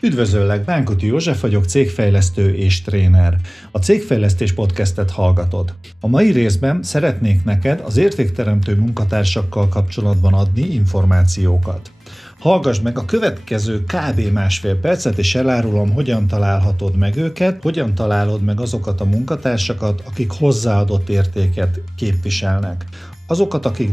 Üdvözöllek, Bánkuti József vagyok, cégfejlesztő és tréner. A Cégfejlesztés podcastet hallgatod. A mai részben szeretnék neked az értékteremtő munkatársakkal kapcsolatban adni információkat. Hallgass meg a következő kb. másfél percet, és elárulom, hogyan találhatod meg őket, hogyan találod meg azokat a munkatársakat, akik hozzáadott értéket képviselnek. Azokat, akik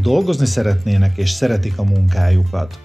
dolgozni szeretnének és szeretik a munkájukat.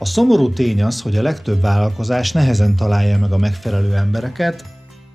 A szomorú tény az, hogy a legtöbb vállalkozás nehezen találja meg a megfelelő embereket,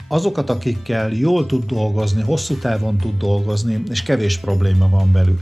azokat, akikkel jól tud dolgozni, hosszú távon tud dolgozni, és kevés probléma van velük.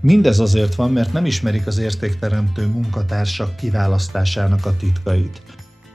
Mindez azért van, mert nem ismerik az értékteremtő munkatársak kiválasztásának a titkait.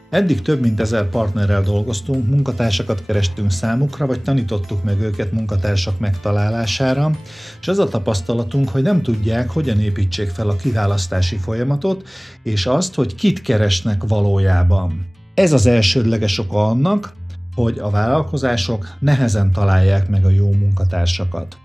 Eddig több mint ezer partnerrel dolgoztunk, munkatársakat kerestünk számukra, vagy tanítottuk meg őket munkatársak megtalálására, és az a tapasztalatunk, hogy nem tudják, hogyan építsék fel a kiválasztási folyamatot, és azt, hogy kit keresnek valójában. Ez az elsődleges oka annak, hogy a vállalkozások nehezen találják meg a jó munkatársakat.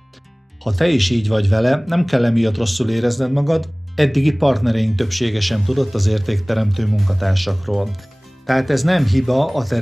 Ha te is így vagy vele, nem kell emiatt rosszul érezned magad, eddigi partnereink többsége sem tudott az értékteremtő munkatársakról. Tehát ez nem hiba a te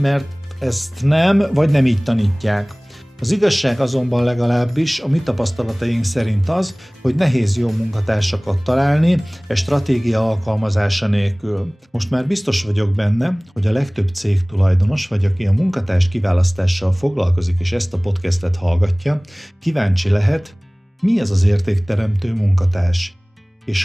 mert ezt nem, vagy nem így tanítják. Az igazság azonban legalábbis a mi tapasztalataink szerint az, hogy nehéz jó munkatársakat találni egy stratégia alkalmazása nélkül. Most már biztos vagyok benne, hogy a legtöbb cég tulajdonos, vagy aki a munkatárs kiválasztással foglalkozik és ezt a podcastet hallgatja, kíváncsi lehet, mi ez az értékteremtő munkatárs, és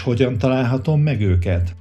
hogyan találhatom meg őket.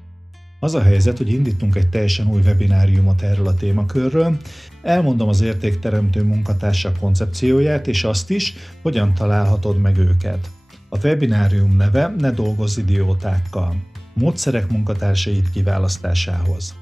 Az a helyzet, hogy indítunk egy teljesen új webináriumot erről a témakörről. Elmondom az értékteremtő munkatársak koncepcióját, és azt is, hogyan találhatod meg őket. A webinárium neve Ne dolgozz idiótákkal. Módszerek munkatársait kiválasztásához.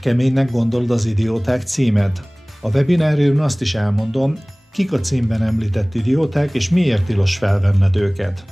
Keménynek gondolod az idióták címet? A webináriumon azt is elmondom, kik a címben említett idióták, és miért tilos felvenned őket.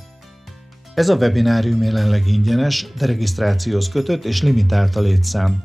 Ez a webinárium jelenleg ingyenes, de regisztrációhoz kötött és limitált a létszám.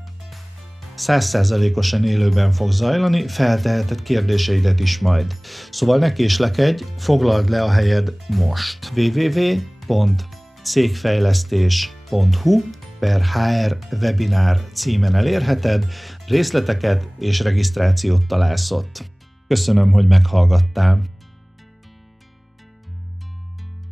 100%-osan élőben fog zajlani, felteheted kérdéseidet is majd. Szóval ne késlekedj, foglald le a helyed most. www.cégfejlesztés.hu per HR webinár címen elérheted, részleteket és regisztrációt találsz ott. Köszönöm, hogy meghallgattál.